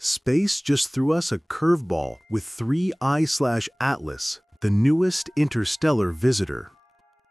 Space just threw us a curveball with 3I/Atlas, the newest interstellar visitor.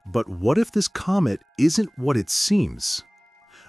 But what if this comet isn't what it seems?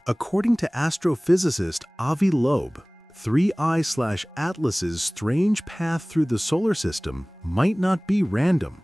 According to astrophysicist Avi Loeb, 3I/Atlas's strange path through the solar system might not be random.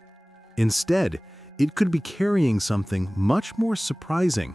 Instead, it could be carrying something much more surprising.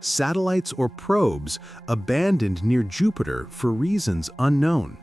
Satellites or probes abandoned near Jupiter for reasons unknown.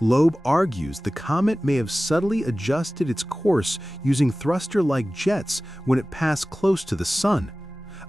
Loeb argues the comet may have subtly adjusted its course using thruster-like jets when it passed close to the Sun,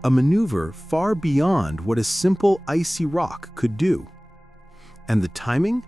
a maneuver far beyond what a simple icy rock could do. And the timing?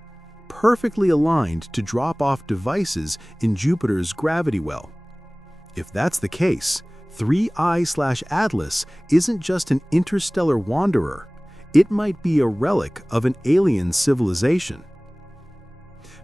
Perfectly aligned to drop off devices in Jupiter's gravity well. If that's the case, 3I/Atlas isn't just an interstellar wanderer, it might be a relic of an alien civilization.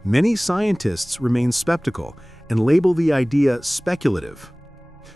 Many scientists remain skeptical and label the idea speculative.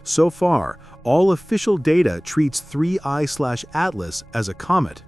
So far, all official data treats 3I/Atlas as a comet.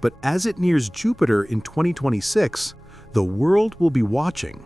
But as it nears Jupiter in 2026, the world will be watching.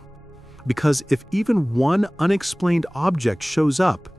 Because if even one unexplained object shows up,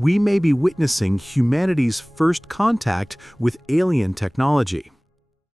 we may be witnessing humanity's first contact with alien technology.